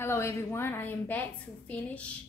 Hello everyone, I am back to finish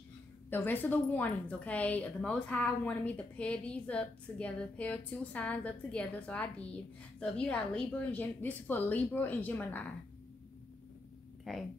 the rest of the warnings, okay? The Most High wanted me to pair these up together, pair two signs up together, so I did. So if you have Libra and Gem this is for Libra and Gemini, okay?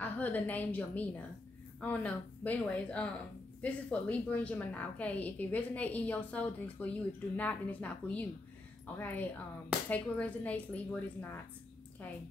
I heard the name Jamina. I don't know, but anyways, um, this is for Libra and Gemini, okay? If it resonates in your soul, then it's for you. If do not, then it's not for you, okay? Um, take what resonates, leave what is not, okay?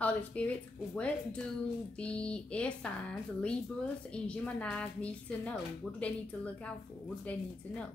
Holy Spirit, what do the air signs, Libras and Geminis need to know? What do they need to look out for? What do they need to know?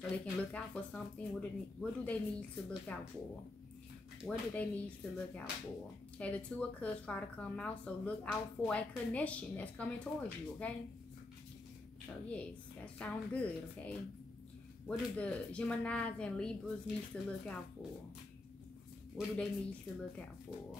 So they can look out for something. What do they, what do they need to look out for? What do they need to look out for? Okay, the two of cups try to come out, so look out for a connection that's coming towards you, okay? So yes, that sounds good, okay? What do the Geminis and Libras need to look out for? What do they need to look out for?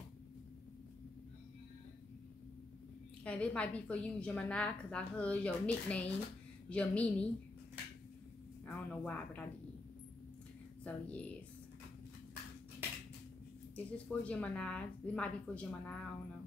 Okay, this might be for you, Gemini, because I heard your nickname, Gemini. I don't know why, but I did. So, yes. This is for Gemini. This might be for Gemini. I don't know.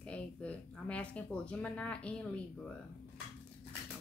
Okay, but I'm asking for Gemini and Libra.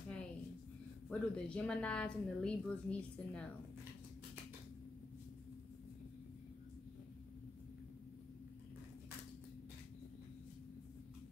Okay. What do the Geminis and the Libras need to know?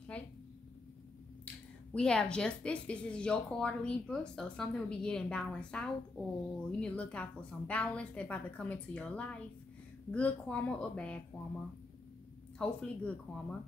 Okay. We have justice. This is your card, Libra. So something will be getting balanced out, or you need to look out for some balance that's about to come into your life. Good karma or bad karma. Hopefully, good karma.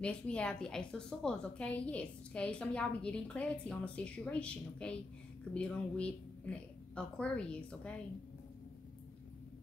Next, we have the Ace of Swords. Okay, yes. Okay, some of y'all be getting clarity on a situation. Okay, could be dealing with an Aquarius. Okay.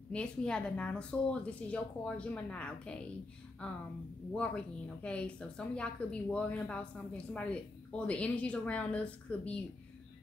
Next, we have the Nine of Swords. This is your card, Gemini. Okay, um, worrying. Okay, so some of y'all could be worrying about something. Somebody or the energies around us could be,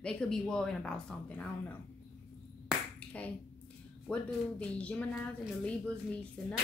they could be worrying about something. I don't know. Okay, what do the Geminis and the Libras need to know?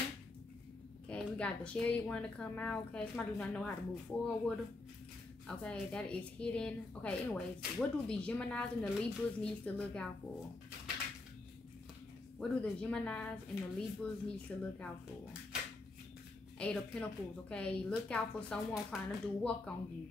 Okay, we got the Sherry one to come out. Okay, somebody do not know how to move forward Okay, that is hidden. Okay, anyways, what do the Geminis and the Libras need to look out for? What do the Geminis and the Libras need to look out for? Eight of Pentacles, okay? Look out for someone trying to do work on you.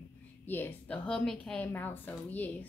Yes, the husband came out, so yes.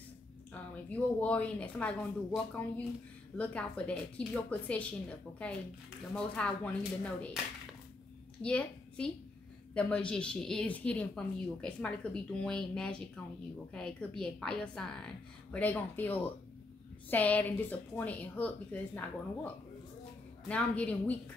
Um, if you are worrying that somebody's going to do work on you, look out for that. Keep your protection up, okay? The Most High wanted you to know that. Yeah, see? The magician is hidden from you, okay? Somebody could be doing magic on you, okay? It could be a fire sign, but they're going to feel sad and disappointed and hurt because it's not going to work. Now I'm getting weak.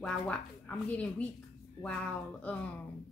Wow, wow. I'm getting weak while um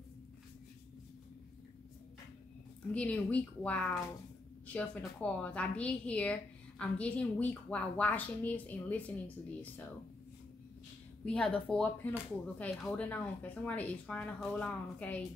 I'm getting weak while shuffling the cards. I did hear I'm getting weak while watching this and listening to this. So we have the four pentacles, okay, holding on. Okay, somebody is trying to hold on, okay.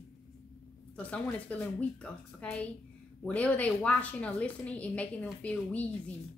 So someone is feeling weak, okay. Whatever they watching or listening, it making them feel wheezy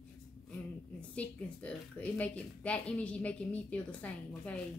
and, and sick and stuff. It making that energy making me feel the same, okay.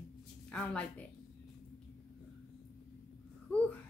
I don't like that. Whew.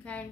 Okay.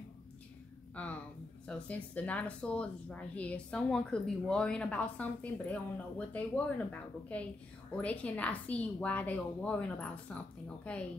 Um, so since the nine of swords is right here, someone could be worrying about something, but they don't know what they're worrying about, okay? Or they cannot see why they are worrying about something, okay?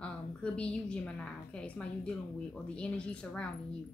Um, could be you, Gemini, okay? It's my you dealing with, or the energy surrounding you.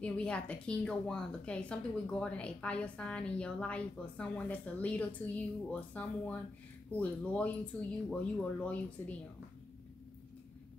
Then we have the King of Wands, okay? Something regarding a fire sign in your life, or someone that's a leader to you, or someone who is loyal to you or you are loyal to them.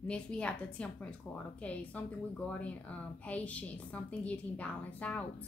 Next, we have the temperance card, okay? Something regarding um, patience, something getting balanced out,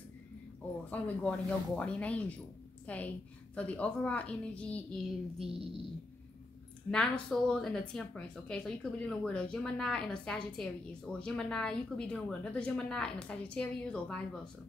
or something regarding your guardian angel, okay? So the overall energy is the Nine of Swords and the Temperance. Okay, so you could be dealing with a Gemini and a Sagittarius, or Gemini. You could be dealing with another Gemini and a Sagittarius, or vice versa.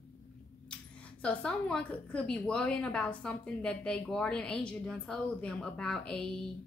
So someone could, could be worrying about something that their guardian angel done told them about a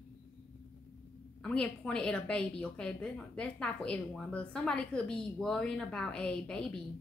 I'm getting pointed at a baby, okay? That's not for everyone, but somebody could be worrying about a baby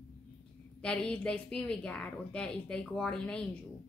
that is their spirit guide or that is their guardian angel.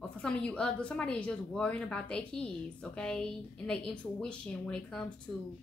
Or for some of you others, somebody is just worrying about their kids, okay? And their intuition when it comes to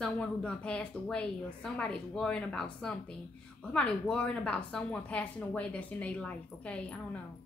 someone who done passed away or somebody's worrying about something or somebody worrying about someone passing away that's in their life, okay? I don't know.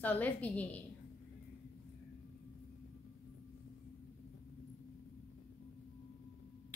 So let's begin.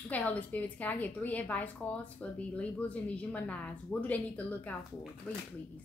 Okay, Holy Spirits, can I get three advice cards for the Libras and the Geminis? What do they need to look out for? Three, please.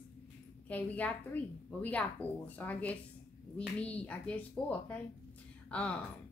Okay, we got three. Well, we got four. So I guess we need, I guess, four, okay? Um,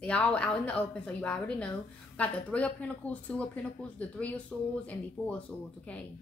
they all out in the open, so you already know. Got the three of pentacles, two of pentacles, the three of swords, and the four of swords, okay?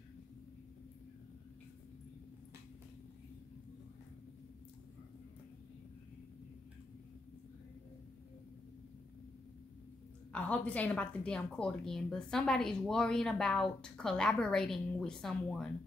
I hope this ain't about the damn court again, but somebody is worrying about collaborating with someone,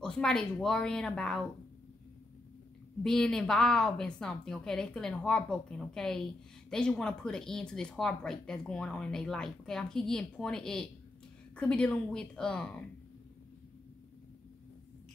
or somebody is worrying about being involved in something, okay? They feeling heartbroken, okay? They just want to put an end to this heartbreak that's going on in their life, okay? I'm keep getting pointed at, could be dealing with um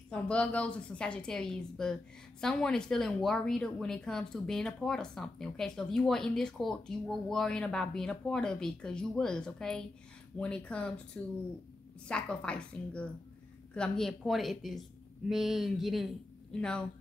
some Virgos and some Sagittarius, but someone is feeling worried when it comes to being a part of something, okay? So if you are in this court, you were worrying about being a part of it because you was, okay? When it comes to sacrificing, because I'm getting pointed at this man getting, you know,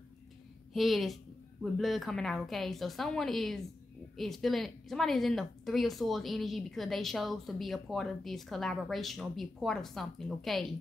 head is with blood coming out, okay? So someone is is feeling somebody is in the three of swords energy because they chose to be a part of this collaboration or be a part of something okay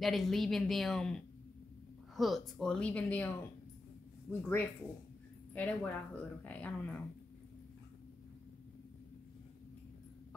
that is leaving them hurt or leaving them regretful. Okay, that's what I heard, okay? I don't know.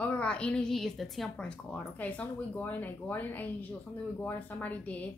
Overall energy is the temperance card, okay? Something regarding a guardian angel, something regarding somebody death,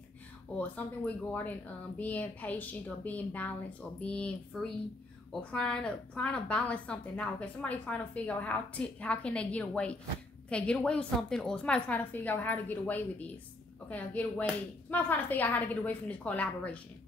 or something regarding um, being patient or being balanced or being free or trying to trying to balance something out. Okay, somebody trying to figure out how to how can they get away. Okay, get away with something, or somebody trying to figure out how to get away with this. Okay, I'll get away. Somebody trying to figure out how to get away from this collaboration.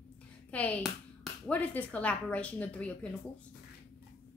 Okay, what is this collaboration? The Three of Pentacles.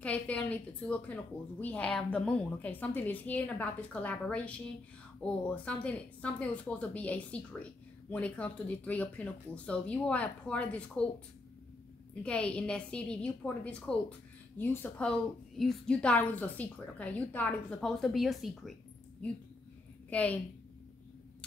Okay, if underneath the Two of Pentacles, we have the Moon. Okay, something is hidden about this collaboration, or something something was supposed to be a secret when it comes to the Three of Pentacles. So if you are a part of this cult, okay, in that city, if you part of this cult, you suppose you you thought it was a secret. Okay, you thought it was supposed to be a secret. You okay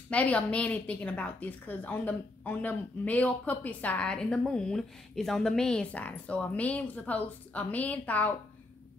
maybe a man is thinking about this because on the on the male puppet side in the moon is on the man side. So a man was supposed a man thought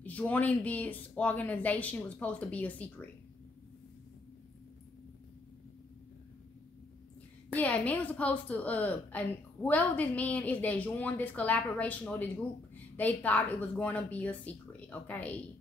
joining this organization was supposed to be a secret. Yeah a man was supposed to uh and whoever this man is that joined this collaboration or this group they thought it was to be a secret okay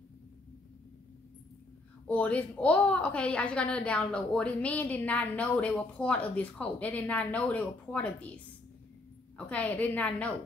or this or okay i just got another download. Or this man did not know they were part of this cult. They did not know they were part of this. Okay they did not know.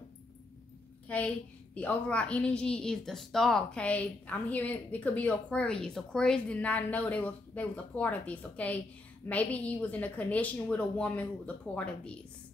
Okay the overall energy is the star okay? I'm hearing it could be aquarius. Aquarius did not know they were they was a part of this okay? Maybe he was in a connection with a woman who was a part of this.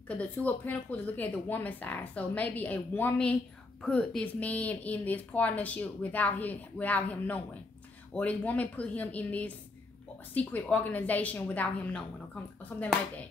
Because the two of pentacles is looking at the woman side. So maybe a woman put this man in this partnership without him without him knowing or this woman put him in this secret organization without him knowing or, or something like that.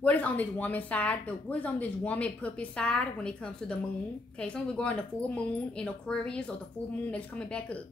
What is on this woman side? The what is on this woman puppet side when it comes to the moon? Okay, so we're going the full moon in Aquarius or the full moon that's coming back up.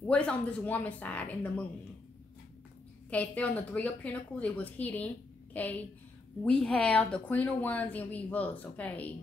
What is on this woman side in the moon? Okay, if they're on the three of pentacles, it was hidden. Okay, we have the queen of wands in reverse. Okay,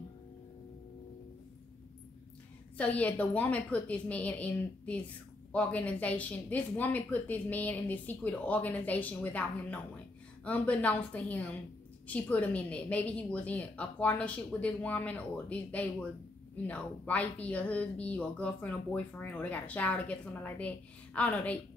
so yeah, the woman put this man in this organization. This woman put this man in this secret organization without him knowing. Unbeknownst to him, she put him in there. Maybe he was in a partnership with this woman or they were, you know, wifey or husband or girlfriend or boyfriend or they got a shower together, something like that. I don't know. They,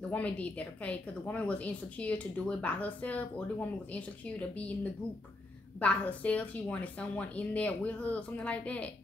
the woman did that, okay? Because the woman was insecure to do it by herself or the woman was insecure to be in the group by herself. She wanted someone in there with her, something like that.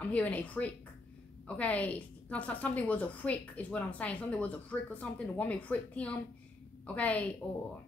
I'm hearing a freak. Okay, something was a freak is what I'm saying. Something was a freak or something. The woman freaked him. Okay, or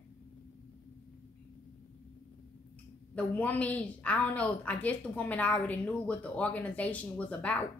the woman. I don't know. I guess the woman already knew what the organization was about,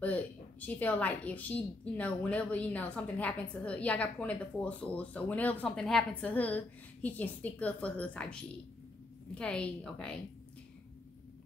but she felt like if she, you know, whenever you know something happened to her, yeah, I got pointed the four swords. So whenever something happened to her, he can stick up for her type shit. Okay, okay.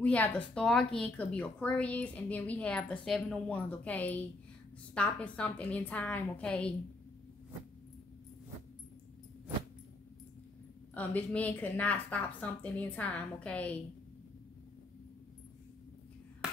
We have the star again, could be Aquarius, and then we have the seven of wands. Okay, stopping something in time. Okay. Um, this man could not stop something in time. Okay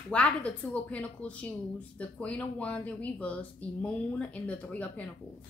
why did the Two of Pentacles choose the Queen of Wands in reverse, the Moon, and the Three of Pentacles?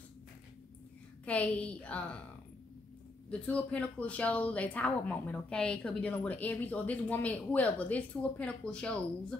Okay, um, the Two of Pentacles shows a tower moment, okay? Could be dealing with an Aries or this woman, whoever. This Two of Pentacles shows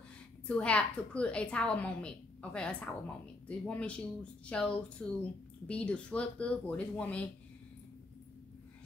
to have to put a tower moment, okay? A tower moment. This woman shows, shows to be disruptive or this woman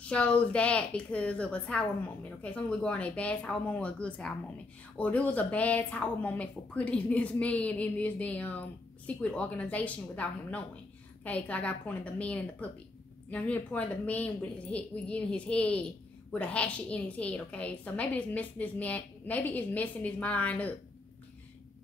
shows that because of a tower moment. Okay, some on a bad tower moment or a good tower moment. Or there was a bad tower moment for putting this man in this damn secret organization without him knowing. Okay, because I got pointed the man and the puppy. Now here pointing the man with his head, we getting his head with a hatchet in his head. Okay, so maybe it's messing this man, maybe it's messing his mind up.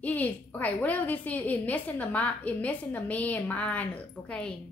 It is okay. Whatever this is, it's messing the mind, it messing the man mind up. Okay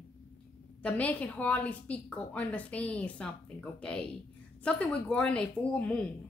the man can hardly speak or understand something, okay? Something regarding a full moon.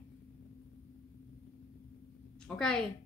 Okay?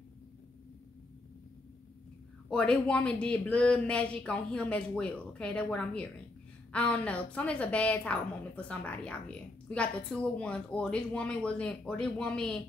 Or this woman did blood magic on him as well. Okay, that's what I'm hearing. I don't know. Something's a bad tower moment for somebody out here. We got the two of ones. Or this woman wasn't, or this woman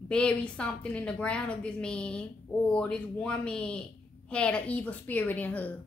buried something in the ground of this man. Or this woman had an evil spirit in her.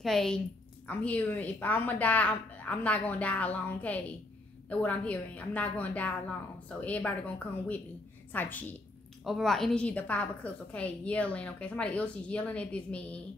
Okay. I'm hearing if I'm gonna die, I'm, I'm not gonna die alone, okay? That's what I'm hearing. I'm not gonna die alone. So everybody gonna come with me type shit. Overall energy, the five of cups, okay, yelling, okay. Somebody else is yelling at this man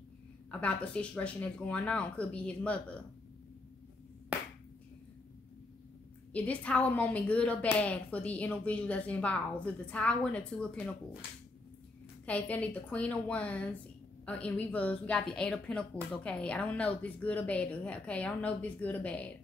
about the situation that's going on. Could be his mother. Is this tower moment good or bad for the individual that's involved? Is the tower and the two of pentacles? Okay, if any the queen of wands uh, in reverse. We got the Eight of Pentacles, okay? I don't know if it's good or bad, okay? I don't know if it's good or bad.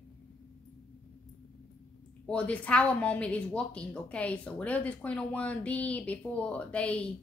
Or this Tower moment is working, okay? So whatever this Queen of Wands did before they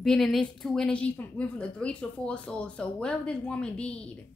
been in this two energy from went from the three to the four soul. So whatever this woman did,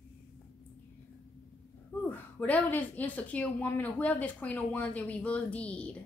whew, whatever this insecure woman or whoever this Queen of Wands in reverse did,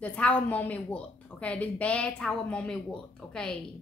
the Tower moment worked, okay? This bad Tower moment worked, okay?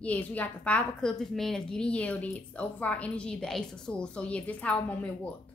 Yes, we got the five of cups. This man is getting yelled at. Overall energy, the ace of swords. So yeah, this tower moment worked.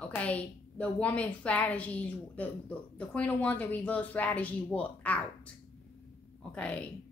Okay, the woman strategies, the, the the queen of wands in reverse strategy worked out. Okay.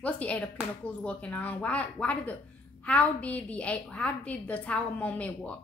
What's the eight of pentacles working on? Why why did the how did the how did the tower moment work?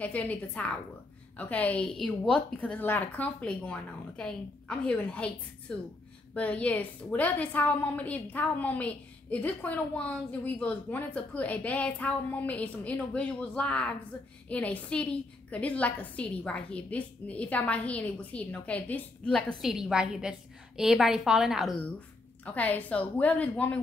Okay, feel the tower. Okay, it worked because there's a lot of conflict going on. Okay, I'm hearing hate too. But yes, whatever this tower moment is, the tower moment, if this Queen of Wands and Reverse wanted to put a bad tower moment in some individuals' lives in a city, because this is like a city right here. This, if out my hand, it was hidden, okay? This is like a city right here that's everybody falling out of. Okay, so whoever this woman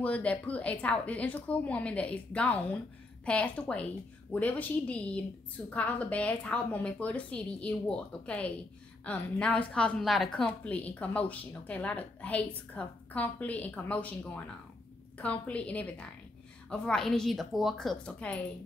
was that put a tower, this insecure woman that is gone, passed away, whatever she did to cause a bad tower moment for the city, it worked, okay? um, now it's causing a lot of conflict and commotion. Okay, a lot of hate, conflict, and commotion going on. Conflict and everything. Overall energy, the four cups. Okay.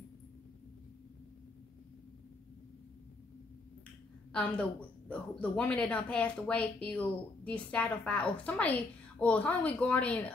Um, the the, the woman that done passed away feel dissatisfied, or somebody, or somebody regarding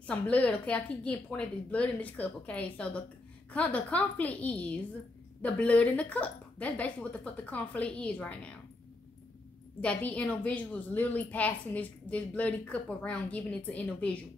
some blood. Okay, I keep getting pointed this blood in this cup. Okay, so the the conflict is the blood in the cup. That's basically what the what the conflict is right now that the individuals literally passing this this bloody cup around, giving it to individuals.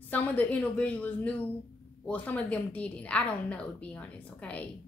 Some of the individuals knew, or some of them didn't. I don't know, to be honest. Okay.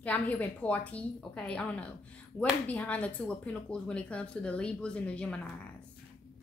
Okay, I'm hearing party. Okay, I don't know what is behind the two of Pentacles when it comes to the Libras and the Gemini's.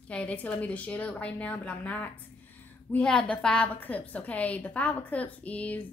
Okay, they're telling me to shut up right now, but I'm not. We have the Five of Cups. Okay, the Five of Cups is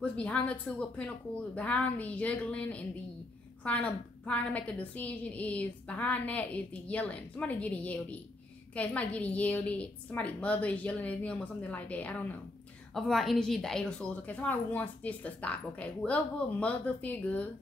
what's behind the two of pentacles, behind the juggling and the trying to trying to make a decision is behind that is the yelling. Somebody getting yelled at. Okay, somebody getting yelled at. Somebody mother is yelling at them or something like that. I don't know. Overall energy, the eight of swords. Okay, somebody wants this to stop. Okay, whoever mother figure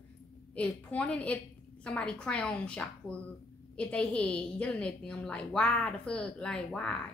is pointing at somebody crown chakra if they head yelling at them like why the fuck? Like why?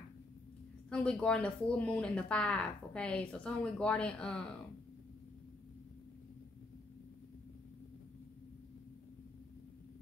Something regarding the full moon and the five okay? So something regarding um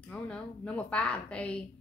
I don't know number five okay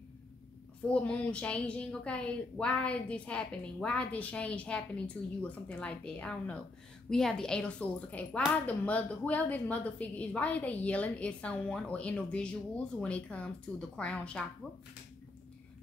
full moon changing okay why is this happening why is this change happening to you or something like that i don't know we have the eight of swords okay why the mother whoever this mother figure is why are they yelling at someone or individuals when it comes to the crown chakra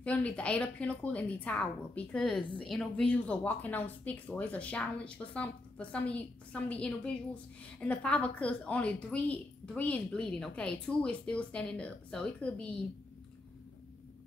Finally, the Eight of Pentacles and the Tower because individuals are walking on sticks or it's a challenge for some for some of you some of the individuals. And the Five of Cups only three three is bleeding. Okay, two is still standing up. So it could be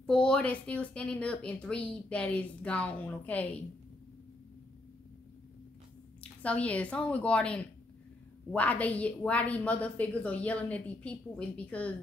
four that's still standing up and three that is gone okay? So yeah something regarding why they why these mother figures are yelling at these people is because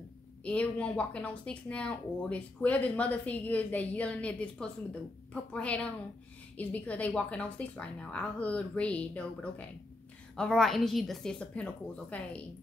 everyone walking on sticks now or this whoever this mother figures that yelling at this person with the purple hat on is because they walking on sticks right now. I heard red though but okay. Overall energy the six of pentacles okay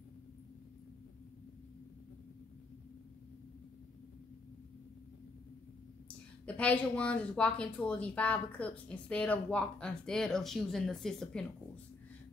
The page of wands is walking towards the five of cups instead of walk instead of choosing the six of pentacles.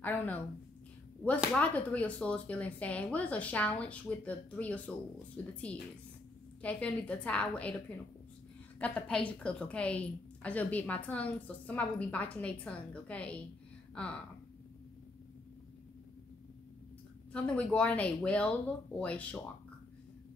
I don't know. What's why the three of swords feeling sad? What is a challenge with the three of swords with the tears? Okay, family, the tower, eight of pentacles. Got the page of cups, okay. I just bit my tongue, so somebody will be biting their tongue, okay. Um, something regarding a whale or a shark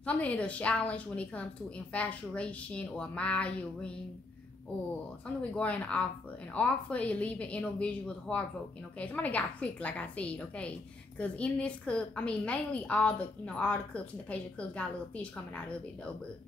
something is a challenge when it comes to infatuation or admiring or something regarding an offer. An offer is leaving individuals heartbroken, okay? Somebody got pricked, like I said, okay? Because in this cup, I mean, mainly all the, you know, all the cups in the page of cups got a little fish coming out of it, though, but...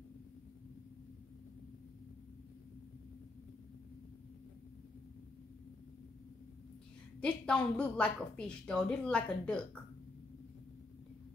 This don't look like a fish, though. This look like a duck.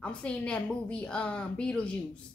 I'm seeing that movie um Beetlejuice.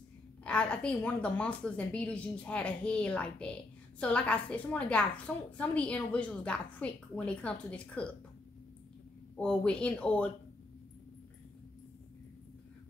I, I think one of the monsters in Beetlejuice had a head like that. So like I said, someone got some some of the individuals got freaked when they come to this cup. Or within or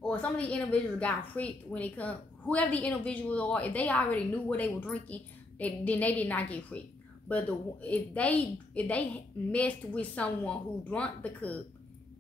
or some of the individuals got freaked when they come whoever the individuals are, if they already knew what they were drinking, they, then they did not get freaked. But the if they if they messed with someone who drank the cup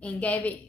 and gave it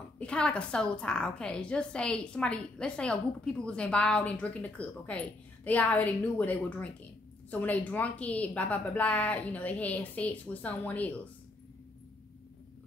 um, it's kind of like a soul tie, okay? Just say somebody, let's say a group of people was involved in drinking the cup, okay? They already knew what they were drinking. So when they drunk it, blah, blah, blah, blah, you know, they had sex with someone else.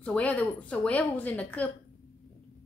So wherever, so wherever was in the cup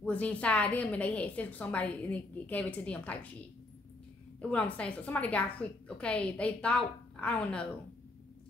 was inside them and they had sex with somebody and they gave it to them type shit. That's what I'm saying. So somebody got freaked, okay? They thought, I don't know.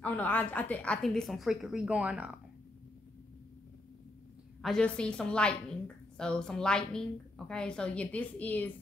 I don't know. I, I, think I think there's some freakery going on. I just seen some lightning. So some lightning. Okay. So yeah, this is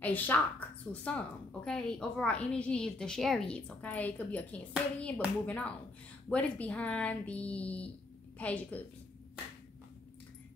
a shock to some. Okay. Overall energy is the chariots. Okay. It could be a Cancerian, but moving on. What is behind the page of cups?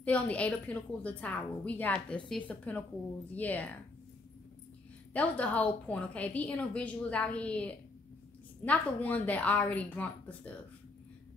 Still on the eight of pentacles, the tower. We got the six of pentacles. Yeah. That was the whole point. Okay. The individuals out here, not the ones that already drunk the stuff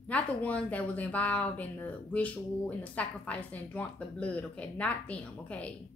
not the ones that was involved in the ritual and the sacrifice and drunk the blood, okay? Not them, okay?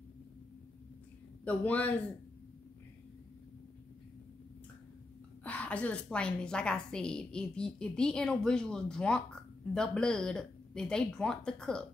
The ones I just explained this. Like I said, if you if the individual drunk the blood, if they drunk the cup,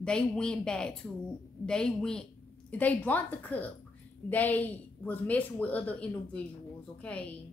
they went back to they went they drunk the cup, they was messing with other individuals, okay?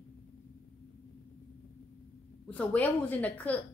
So whoever was in the cup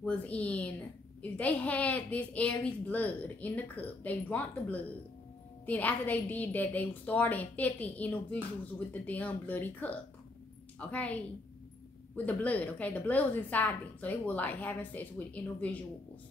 was in. If they had this Aries blood in the cup, they drank the blood. Then after they did that, they started infecting individuals with the damn bloody cup. Okay? With the blood, okay? The blood was inside them. So they were like having sex with individuals.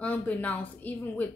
Unbeknownst, even with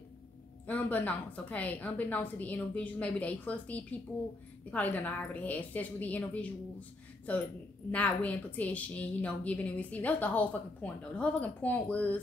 unbeknownst, okay? Unbeknownst to the individuals, maybe they trusted people. They probably done already had sex with the individuals. So not win protection, you know, giving and receiving. That was the whole fucking point though. The whole fucking point was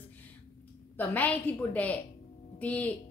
the main people that did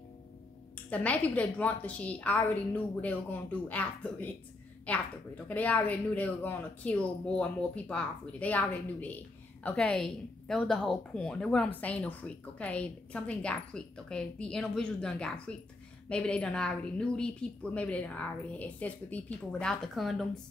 the main people that drunk the shit already knew what they were gonna do after it. After it, okay? They already knew they were gonna kill more and more people off with it. They already knew that. Okay, that was the whole point. That's what I'm saying. The freak, okay? Something got freaked, okay? The individuals done got freaked. Maybe they done already knew these people. Maybe they done already had sex with these people without the condoms.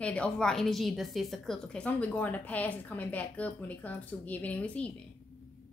Okay, the overall energy of the sister cups. Okay, something going the past is coming back up when it comes to giving and receiving.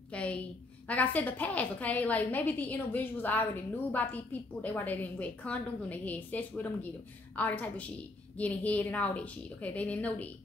Okay, like I said, the past, okay? Like maybe the individuals already knew about these people. They why they didn't wear condoms when they had sex with them, get them all that type of shit, getting head and all that shit. Okay, they didn't know that.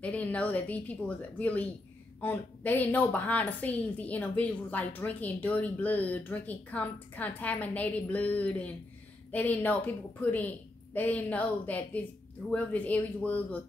They didn't know that these people was really on. They didn't know behind the scenes the individuals like drinking dirty blood, drinking com- contaminated blood, and they didn't know people were putting. They didn't know that this whoever this Aries was was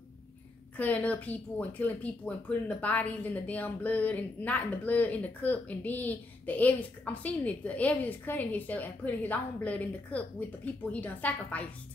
cutting up people and killing people and putting the bodies in the damn blood and not in the blood in the cup and then the Aries I'm seeing it the Aries is cutting himself and putting his own blood in the cup with the people he done sacrificed.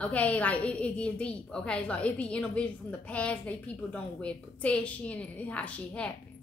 Okay, like it, it gets deep. Okay, it's like it the individual from the past. They people don't wear protection and it's how shit happens.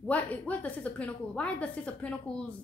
What what's the Six of Pentacles? Why the Six of Pentacles?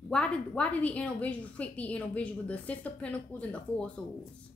Why did why did the individual treat the individual the Six of Pentacles and the Four Swords?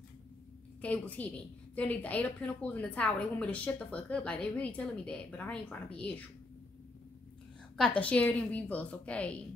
Was hidden. They need the Eight of Pentacles in the Tower. They want me to shut the fuck up. Like, they really telling me that. But I ain't trying to be issue. Got the Sheridan reverse, okay?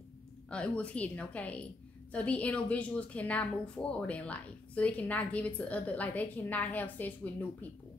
Uh, it was hidden, okay? So the individuals cannot move forward in life. So they cannot give it to other, like, they cannot have sex with new people.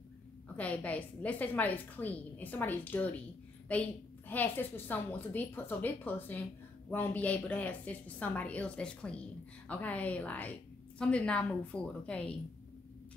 Okay, basically. Let's say somebody is clean and somebody is dirty. They had sex with someone. So, they so this person won't be able to have sex with somebody else that's clean. Okay, like, something not move forward, okay?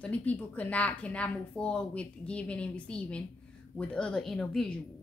So these people could not cannot move forward with giving and receiving with other individuals.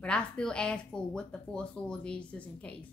But I still ask for what the four swords is just in case.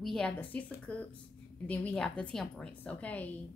We have the six of cups and then we have the temperance, okay?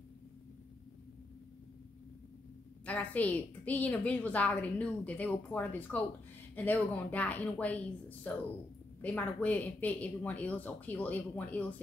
Like I said, the individuals already knew that they were part of this cult and they were gonna die anyways. So they might have well infect everyone else or kill everyone else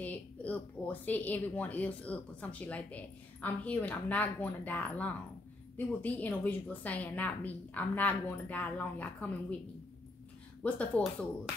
up or set everyone else up or some shit like that. I'm hearing I'm not going to die alone. This was the individual saying, not me. I'm not going to die alone. Y'all coming with me. What's the four swords?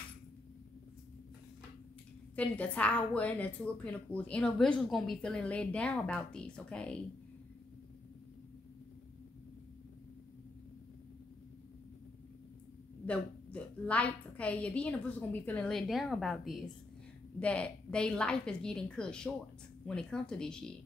Feeling the tower and the two of pentacles. Individual's gonna be feeling let down about this, okay? The the light, okay, yeah, the individual's gonna be feeling let down about this. That they life is getting cut short when it comes to this shit.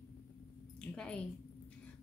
Okay.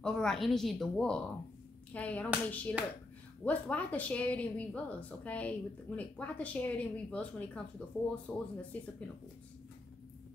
Overall energy the wall. Okay, I don't make shit up. What's why the chariot in reverse? Okay, with when it why the chariot in reverse when it comes to the four swords and the six of pentacles?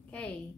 Okay,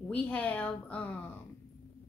we have um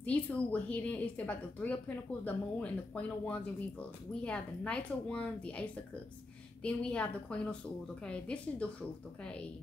these two were hidden. It's about the three of pentacles, the moon, and the queen of wands in reverse. We have the knight of wands, the ace of cups. Then we have the queen of swords. Okay, this is the truth. Okay,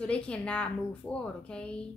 so they cannot move forward. Okay.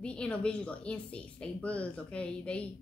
The individuals are insects. They buzz, okay? They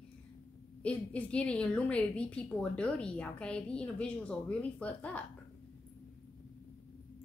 it, it's getting illuminated. These people are dirty, okay? These individuals are really fucked up.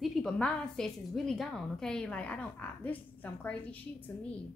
These people mindsets is really gone, okay? Like I don't, I, this is some crazy shit to me.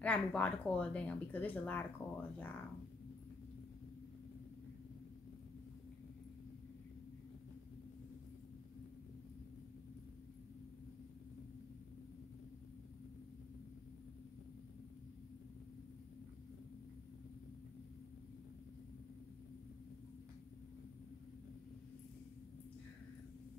I gotta move all the cards down because there's a lot of cards, y'all.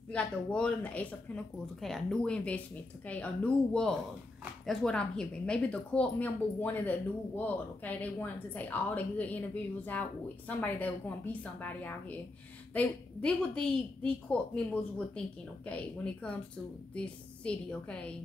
We got the world and the ace of pentacles, okay? A new investment, okay? A new world. That's what I'm hearing. Maybe the court member wanted a new world, okay? They wanted to take all the good individuals out with somebody that was going to be somebody out here. They they what the, the court members were thinking, okay? When it comes to this city, okay?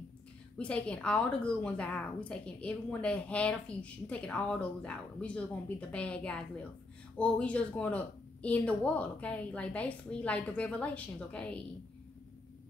We taking all the good ones out. We taking everyone that had a future. We taking all those out. And we just gonna be the bad guys left, or we just gonna in the world, okay? Like basically like the revelations, okay?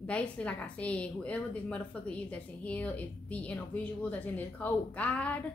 Basically, like I said, whoever this motherfucker is that's in hell is the individual that's in this code, God.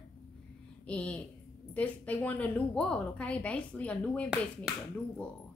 And this they want a new world, okay? Basically a new investment, a new world.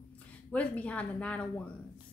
What is behind the nine of ones?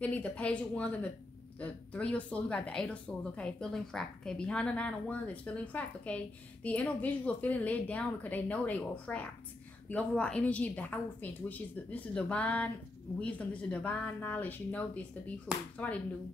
They need the page of wands and the the three of swords, you got the eight of swords, okay, feeling trapped, okay, behind the nine of ones it's feeling trapped, okay, the individual feeling let down because they know they were trapped, the overall energy of the Hierophant, which is the, this is divine wisdom, this is divine knowledge, you know this to be true, somebody knew,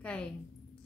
okay,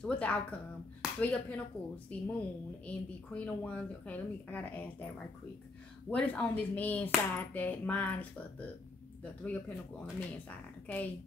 so what's the outcome, three of pentacles, the moon, and the queen of wands, okay, let me, I gotta ask that right quick, what is on this man's side that mine is fucked up, the three of pentacles on the man's side, okay,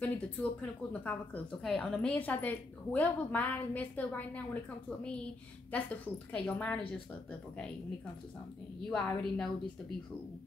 Finally, the two of pentacles and the five of cups. Okay, on the man side, that whoever mind messed up right now when it comes to a man, that's the truth. Okay, your mind is just fucked up. Okay, when it comes to something, you already know this to be true.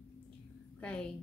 Okay,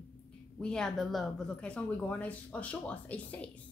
we have the lovers. Okay, so we're going a, a short, a sex.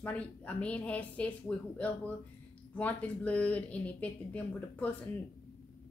Somebody, a man has sex with whoever want this blood and infected them with a person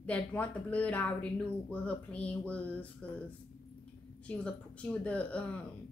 that want the blood. I already knew what her plan was because she was a she was the um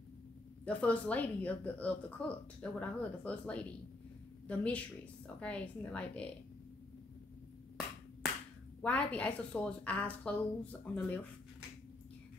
the first lady of the of the cult. That's what I heard. The first lady, the mistress. Okay, something like that. Why the Ace of Swords eyes closed on the left?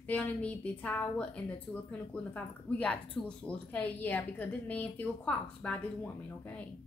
They only need the Tower and the Two of Pentacles and the Five. Of, we got the Two of Swords. Okay, yeah, because this man feel crossed by this woman. Okay,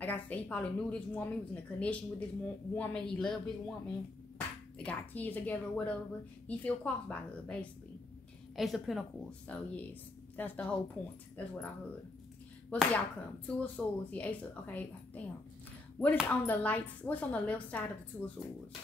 like I said, he probably knew this woman. He was in a connection with this woman. He loved this woman. They got kids together whatever. He feel crossed by her basically. Ace of Pentacles. So yes. That's the whole point. That's what I heard. What's the outcome? Two of Swords, the Ace of... Okay, damn. What is on the lights? What's on the left side of the Two of Swords?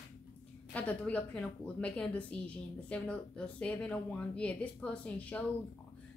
Got the Three of Pentacles, making a decision. The Seven of, the seven of Wands. Yeah, this person showed...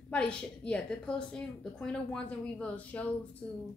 Somebody sh yeah, the person, the Queen of Wands in reverse shows to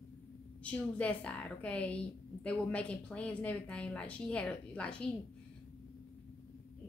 choose that side, okay? They were making plans and everything. Like, she had... A, like, she...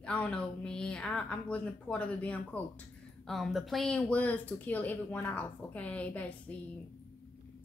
I don't know, man. I, I wasn't a part of the damn quote. Um, the plan was to kill everyone off, okay? Basically,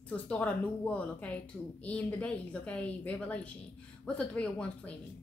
to start a new world, okay? To end the days, okay? Revelation. What's the three of wands planning?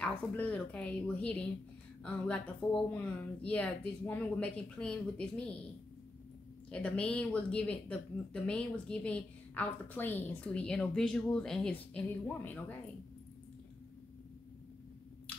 Alpha blood, okay? We're hitting. Um, we got the four ones. Yeah, this woman was making plans with this man. Okay, the man was giving the the man was giving out the plans to the individuals and his and his woman. Okay,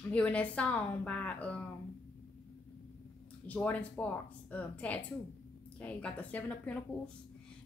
I'm hearing that song by um Jordin Sparks um, tattoo. Okay, you got the Seven of Pentacles,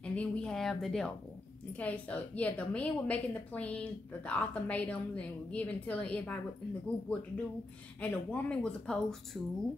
and then we have the Devil. Okay, so yeah, the men were making the plans, the, the ultimatums, and were giving, telling everybody in the group what to do, and the woman was supposed to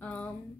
um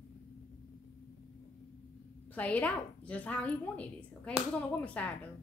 play it out just how he wanted it. Okay, it was on the woman's side though.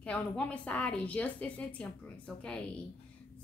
Okay, on the woman's side is justice and temperance. Okay,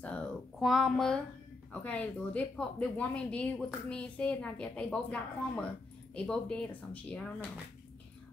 so karma Okay, so this the woman did what this man said, and I guess they both got karma. They both dead or some shit. I don't know.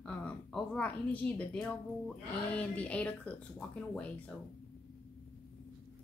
Um, overall energy, the devil and the eight of cups walking away. So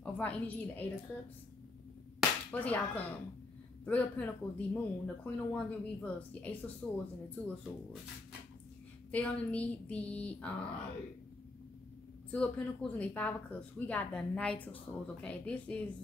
overall energy, the eight of cups. What's the outcome? Three of Pentacles, the moon, the Queen of Wands in reverse, the Ace of Swords, and the Two of Swords. They only need the um, Two of Pentacles and the Five of Cups. We got the Knight of Swords, okay? This is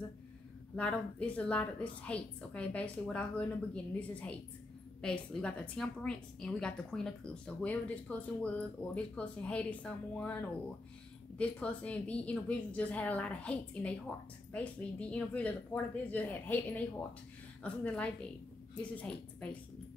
a lot of it's a lot of it's hate, okay? Basically what I heard in the beginning, this is hate. Basically, we got the temperance and we got the queen of cups. So whoever this person was, or this person hated someone, or this person, the individual just had a lot of hate in their heart. Basically, the individual as a part of this just had hate in their heart. Or something like that. This is hate, basically.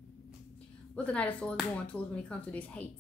What's the Knight of Swords going towards when it comes to this hate?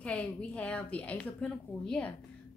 Okay, we have the Ace of Pentacles, yeah,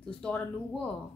to start a new war.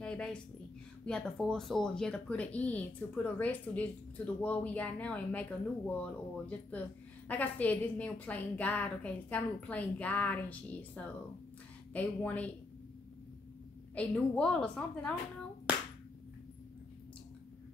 Okay, basically we have to force or have to put an end to put a rest to this to the world we got now and make a new world or just the like I said, this man playing God, okay, his family was playing God and shit, so they wanted a new world or something, I don't know.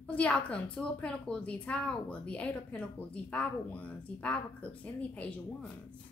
What's the outcome? Two of Pentacles, the Tower, the Eight of Pentacles, the Five of Wands, the Five of Cups, and the Page of Wands.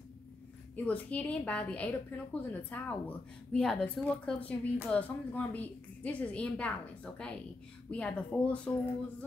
It was hidden by the Eight of Pentacles in the Tower. We have the Two of Cups in reverse. Uh, something's going to be, this is imbalance, okay? We have the Four Swords,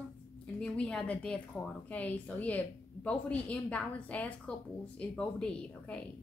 and then we have the Death card, okay? So, yeah, both of the imbalanced ass couples is both dead, okay?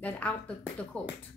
That's out the, the quote.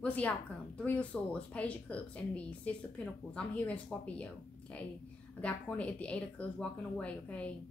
What's the outcome? Three of Swords, Page of Cups, and the Six of Pentacles. I'm hearing Scorpio, okay? I got pointed at the Eight of Cups walking away, okay?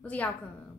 What's the outcome?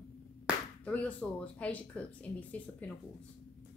Three of Swords, Page of Cups, and the Six of Pentacles.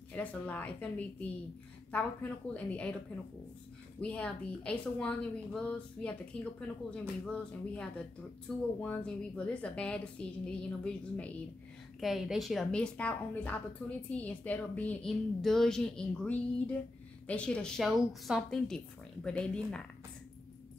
Okay, that's a lie. It's to be the Five of Pentacles and the Eight of Pentacles. We have the Ace of Wands in reverse. We have the King of Pentacles in reverse. And we have the Two of Wands in reverse. This is a bad decision that the individuals made. Okay, they should have missed out on this opportunity instead of being indulgent in greed. They should have showed something different, but they did not.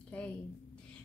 Okay,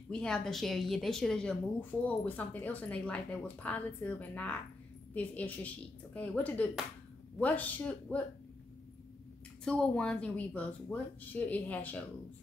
we have the share. They should have just moved forward with something else in their life that was positive and not this extra sheet. Okay, what to do? What should what? Two of ones in reverse. What should it have shows?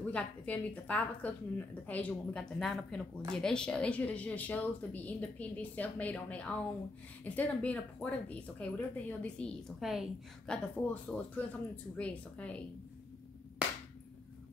we got the family, the five of cups, and the page of wands. We got the nine of pentacles. Yeah, they show they should have just shows to be independent, self-made on their own instead of being a part of this. Okay, whatever the hell this is. Okay, got the four of swords, putting something to rest. Okay.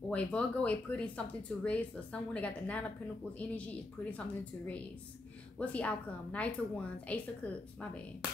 Or a Virgo is putting something to rest, or someone that got the Nine of Pentacles energy is putting something to rest. What's the outcome? Knight of Wands, Ace of Cups, my bad.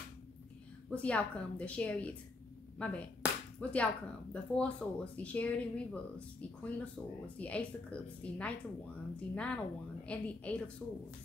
What's the outcome? The Chariot, my bad. What's the outcome? The Four of Swords, the Chariot in reverse, the Queen of Swords, the Ace of Cups, the Knight of Wands, the Nine of Wands, and the Eight of Swords.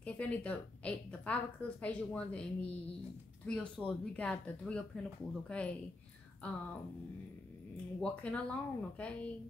Okay, family, the eight, the Five of Cups, Page of Wands, and the Three of Swords. We got the Three of Pentacles. Okay, um, walking alone. Okay.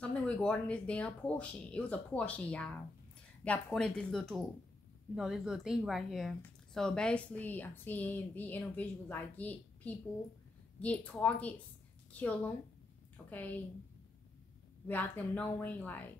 Something regarding this damn portion. It was a portion, y'all. Got pointed this little, you know, this little thing right here. So basically, I'm seeing the individuals like get people, get targets, kill them, okay, without them knowing, like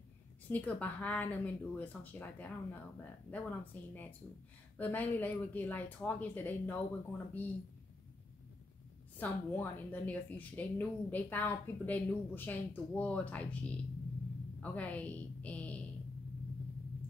sneak up behind them and do it, some shit like that. I don't know, but that's what I'm seeing that too. But mainly they would get like targets that they know were gonna be someone in the near future. They knew they found people they knew would change the world type shit. Okay, and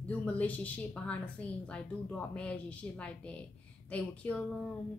do malicious shit behind the scenes, like do dark magic shit like that. They would kill them,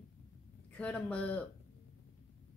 cut them up.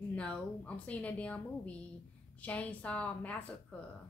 No, I'm seeing that damn movie, Chainsaw Massacre.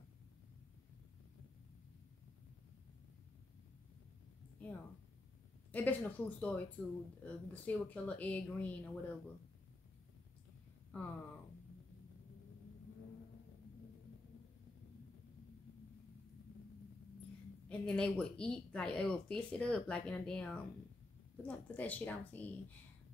Yeah, they based on a true story too. The serial killer Ed Gein or whatever. Um, and then they would eat like they would fish it up like in a damn what's that shit I'm seeing?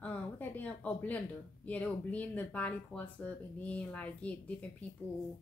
Um, what that damn oh blender? Yeah, they would blend the body parts up and then like get different people,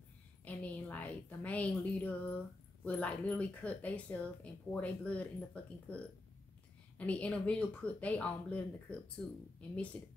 and then like the main leader would like literally cut themselves and pour their blood in the fucking cup, and the individual put their own blood in the cup too and mix it.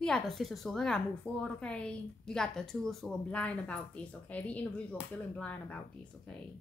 We got the sister sword. I gotta move forward, okay? You got the two sword blind about this, okay? The individual feeling blind about this, okay?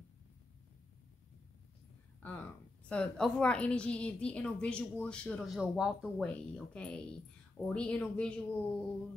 Um, so overall energy is the individual should have just walked away, okay? Or the individuals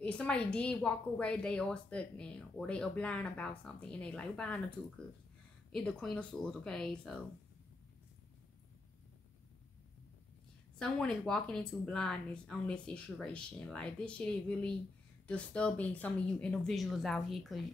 if somebody did walk away, they are stuck now. Or they are blind about something and they like behind the two cause it's the queen of swords, okay? So someone is walking into blindness on this situation. Like this shit is really disturbing some of you individuals out here because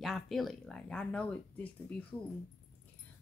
y'all feel it. Like y'all know it this to be true.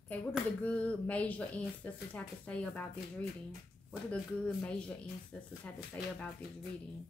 Okay, what do the good major ancestors have to say about this reading? What do the good major ancestors have to say about this reading?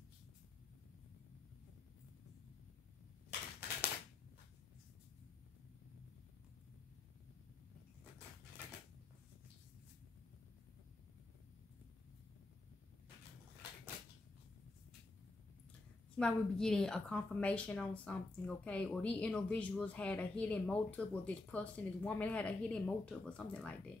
Somebody would be getting a confirmation on something, okay? Or the individuals had a hidden motive, or this person, this woman had a hidden motive, or something like that.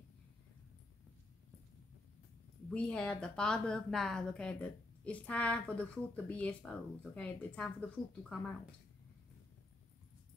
We have the Father of Knives, okay? The, it's time for the truth to be exposed, okay? The time for the truth to come out.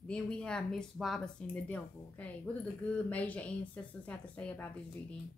Then we have Miss Robinson, the devil, okay? What do the good major ancestors have to say about this reading?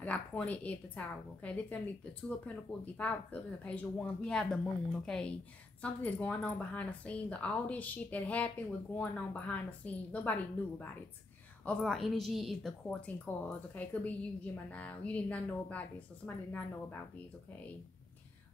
I got pointed at the tower, okay? This family, the Two of Pentacles, the Five of Cups, and the Page of Wands. We have the moon, okay? Something is going on behind the scenes. All this shit that happened was going on behind the scenes. Nobody knew about it. Overall energy is the courting cause, okay? Could be you, Gemini. You did not know about this, or somebody did not know about this, okay?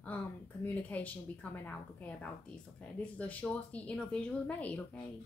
Um, communication be coming out, okay, about this, okay? This is a choice the individual made, okay?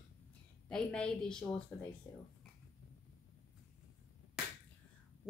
They made this choice for themselves.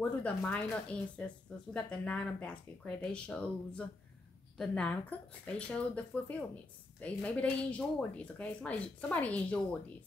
What do the minor ancestors? We got the nine of baskets. Okay, they shows the nine of cups. They show the fulfillments. They maybe they enjoyed this. Okay, somebody somebody enjoyed this.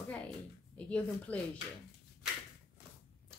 Okay, it gives them pleasure.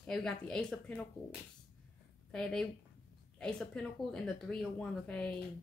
Okay, we got the Ace of Pentacles. Okay, they Ace of Pentacles and the Three of Wands. Okay,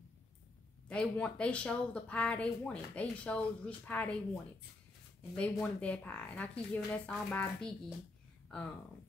they want they showed the pie they wanted. They showed which pie they wanted, and they wanted their pie. And I keep hearing that song by Biggie, um,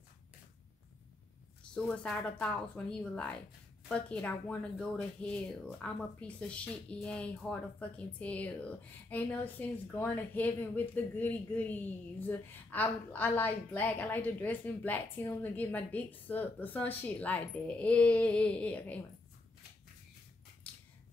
"Suicidal Thoughts," when he was like, Fuck it, I wanna go to hell. I'm a piece of shit, it ain't hard to fucking tell. Ain't no sense going to heaven with the goody goodies. I I like black, I like to dress in black Tims and get my dick sucked or some shit like that. Yeah, okay.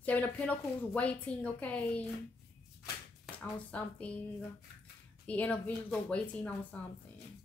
Seven of Pentacles waiting, okay, on something. The individuals are waiting on something.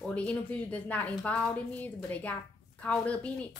Or the individual that's not involved in this, but they got caught up in it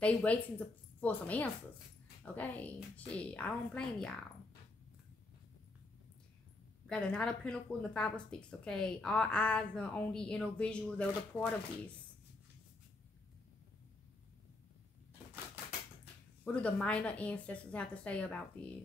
they waiting to, for some answers. Okay, shit, I don't blame y'all. Got a Knight of Pentacles and the Five of Sticks, okay? All eyes are on the individuals that are the part of this. What do the minor ancestors have to say about this?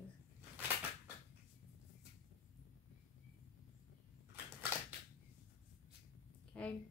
Okay.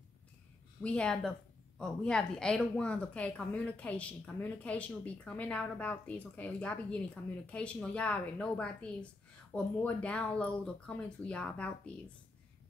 We have the Oh, we have the eight of wands, okay? Communication. Communication will be coming out about this, okay? Y'all be getting communication or y'all already know about this. Or more downloads are coming to y'all about this.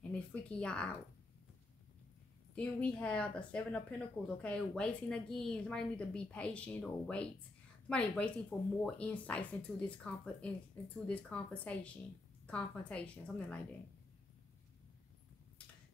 And it's freaking y'all out. Then we have the seven of pentacles, okay? Waiting again. Somebody need to be patient or wait. Somebody waiting for more insights into this comfort into this conversation. Confrontation. Something like that.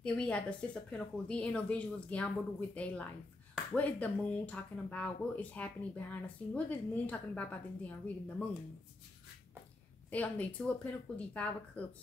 Then we have the Six of Pentacles. The individuals gambled with their life. What is the moon talking about? What is happening behind the scenes? What is this moon talking about by this damn reading the moon? They on the Two of Pentacles, the Five of Cups.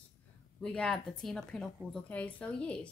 We got the Ten of Pentacles, okay? So, yes.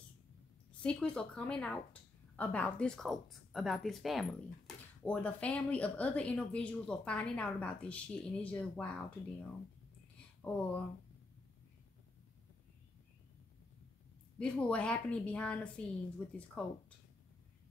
Secrets are coming out about this cult, about this family. Or the family of other individuals are finding out about this shit and it's just wild to them. Or This was what happening behind the scenes with this coach.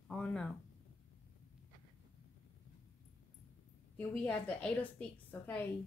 Oh no. Then we have the eight of sticks, okay?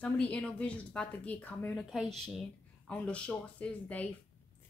Some of the individuals about to get communication on the choices they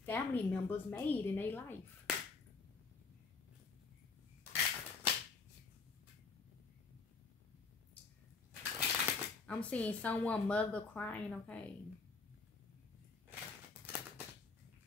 family members made in their life. I'm seeing someone mother crying, okay?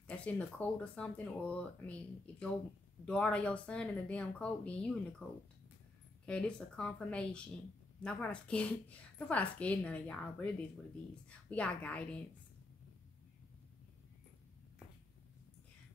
That's in the coat or something, or I mean, if your daughter, your son in the damn coat, then you in the coat. Okay, this is a confirmation. Not for I scared, not for I scared none of y'all, but it is what it is. We got guidance.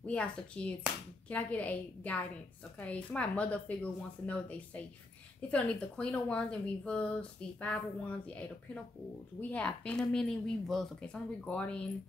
We have security. Can I get a guidance? Okay, so my mother figure wants to know they safe. They feel need the Queen of Wands in reverse, the Five of Wands, the Eight of Pentacles. We have Phenomenon in reverse. Okay, something regarding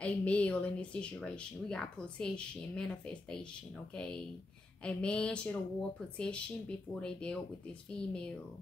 a male in this situation. We got protection, manifestation, okay? A man should have award protection before they dealt with this female.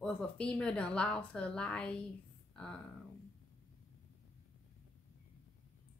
Or if a female done lost her life, um,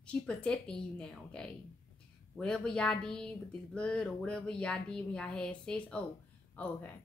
she protecting you now, okay? Whatever y'all did with this blood or whatever y'all did when y'all had sex, oh, okay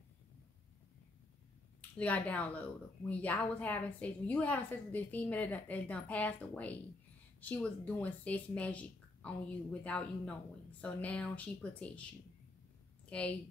got download. When y'all was having sex, when you having sex with this female that, that done passed away, she was doing sex magic on you without you knowing. So now she protects you. Okay?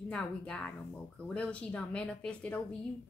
You're not with God no more. Cause whatever she done manifested over you,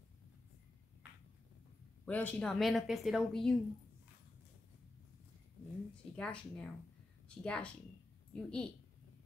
whatever she done manifested over you, mm, she got you now. She got you. You eat.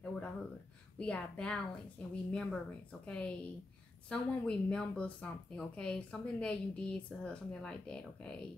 That's what I heard. We got balance and remembrance, okay? Someone remembers something, okay? Something that you did to her, something like that, okay?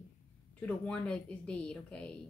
To the one that is dead, okay?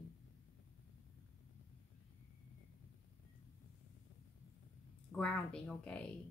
Grounding, okay?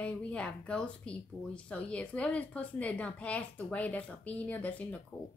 Okay, we have ghost people. So yes, whoever this person that done passed away, that's a female that's in the cult.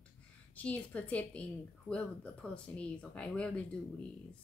She is protecting whoever the person is, okay? Whoever this dude is.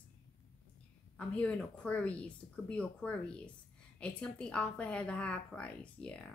I'm hearing Aquarius. It could be Aquarius. A tempting offer has a high price. Yeah.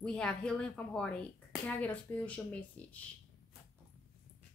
We have healing from heartache. Can I get a spiritual message?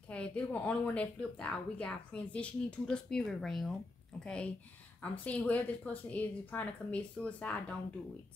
Okay, this one only one that flipped out. We got transitioning to the spirit realm. Okay. I'm seeing whoever this person is is trying to commit suicide, don't do it.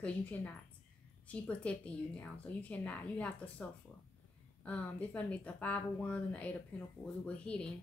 Cause you cannot. She protecting you now, so you cannot. You have to suffer. Um, this underneath the five of wands and the eight of pentacles. We're hitting.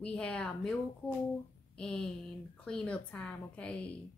We have miracle and cleanup time. Okay,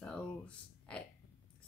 so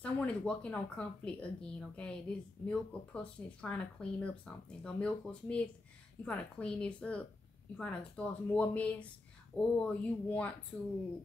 someone is working on conflict again. Okay, this miracle person is trying to clean up something. The miracle Smith, you trying to clean this up. You trying to start more mess, or you want to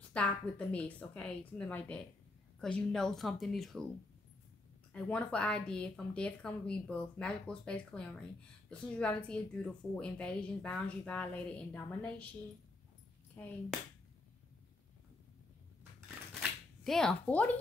stop with the mess. Okay, something like that, because you know something is true. A wonderful idea from death comes rebirth, magical space clearing. The sensuality is beautiful, invasion, boundary violated, and domination. Okay. Damn, 40?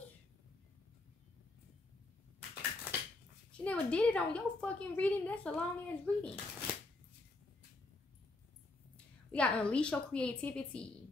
She never did it on your fucking reading. That's a long ass reading. We got unleash your creativity.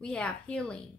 We have healing.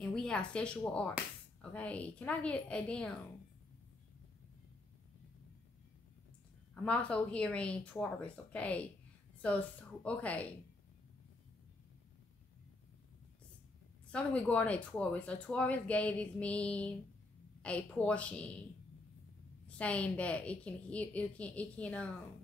And we have sexual arts. Okay. Can I get a damn? I'm also hearing Taurus. Okay. So, okay. Something we go on a Taurus. A Taurus gave mean a portion saying that it can it can it can um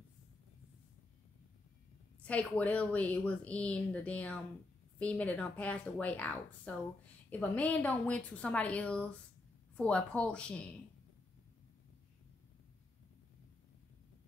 take whatever it was in the damn female that done passed away out. So if a man don't went to somebody else for a potion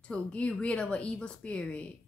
to get rid of an evil spirit,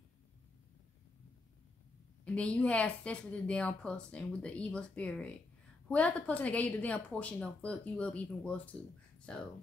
and then you have sex with the damn person with the evil spirit, whoever the person that gave you the damn potion don't fuck you up even worse too. So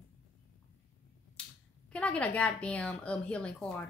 I get a goddamn um healing card?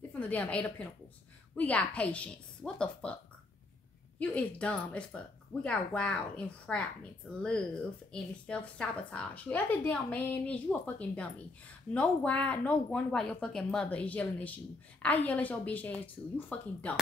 This from the damn Eight of Pentacles. We got patience. What the fuck? You is dumb as fuck. We got wild, entrapment, love, and self-sabotage. Whoever the damn man is, you a fucking dummy. No why, no one why your fucking mother is yelling at you. I yell at your bitch ass too. You fucking dumb.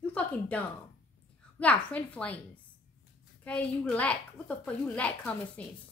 You fucking dumb. We got friend flames. Okay, you lack, what the fuck, you lack common sense.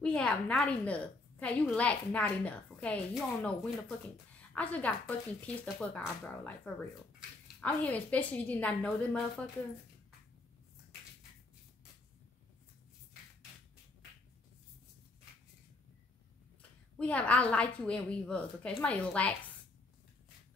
We have not enough. Okay, you lack not enough. Okay, you don't know when the fucking. I just got fucking pissed the fuck out, bro. Like for real. I'm here, especially you did not know the motherfucker. We have I like you in reverse. Okay, somebody lacks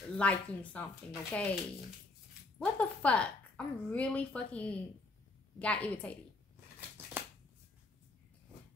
liking something. Okay, what the fuck? I'm really fucking got irritated.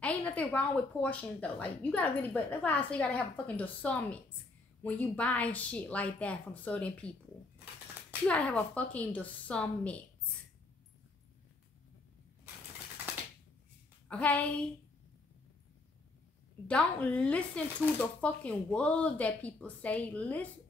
Ain't nothing wrong with portions though. Like you gotta really, but that's why I say you gotta have a fucking discernment when you buying shit like that from certain people. You gotta have a fucking discernment. Okay? Don't listen to the fucking words that people say. Listen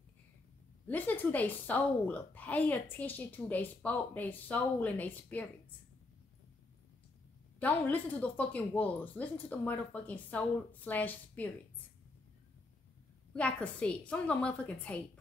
listen to their soul. Pay attention to their spoke, their soul and their spirits. Don't listen to the fucking words. Listen to the motherfucking soul slash spirits. We got cassette. Something's on motherfucking tape.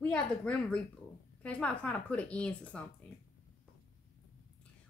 We have the Grim Reaper. Okay, it's somebody trying to put an end to something.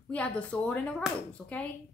We have the sword and the rose, okay?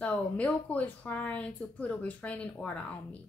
So Miracle is trying to put a restraining order on me.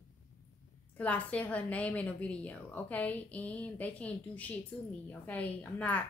Cause I said her name in a video, okay? And they can't do shit to me, okay? I'm not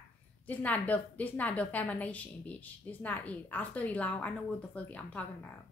this not the this not defamation, bitch. This not it. I study law. I know what the fuck I'm talking about.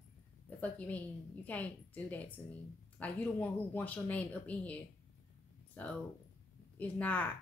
The fuck you mean? You can't do that to me. Like you the one who wants your name up in here. So it's not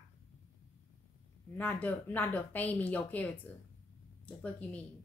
not the not defaming your character. The fuck you mean?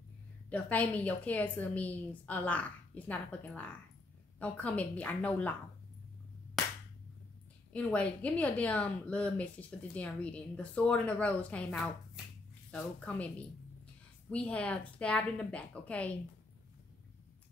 Defaming your character means a lie. It's not a fucking lie. Don't come at me. I know law. Anyway, give me a damn love message for this damn reading. The Sword and the Rose came out. So come at me. We have stabbed in the back, okay?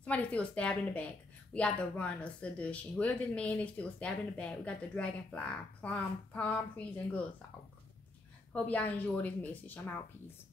Somebody feels stabbed in the back. We got the runner, seduction. Whoever this man is still stabbed in the back. We got the dragonfly, prom, palm, trees, and good talk. Hope y'all enjoy this message. I'm out. Peace.